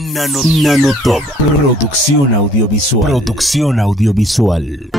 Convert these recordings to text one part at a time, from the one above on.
Nano, Nanotop. Producción audiovisual. Producción audiovisual.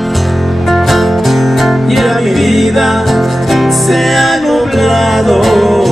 Ya mi vida se ha nublado.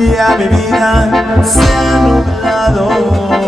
Ya mi vida se ha nublado.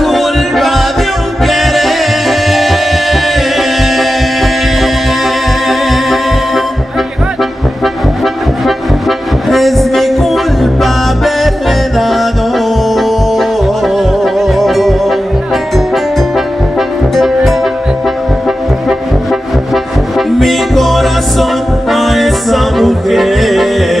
Mi corazón a esa mujer.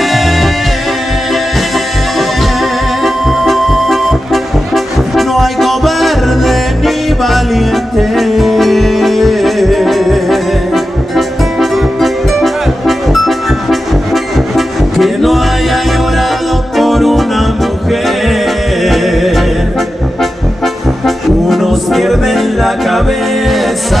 Unos pierden la cabeza,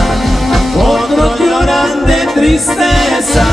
otros lloran de tristeza.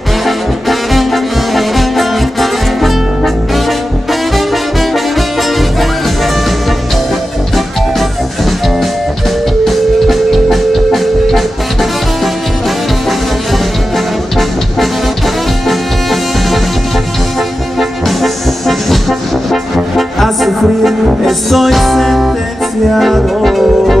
Estoy sentenciado.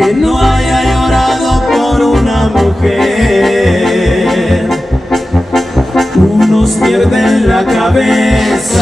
Que no haya llorado por una mujer. Unos pierden la cabeza.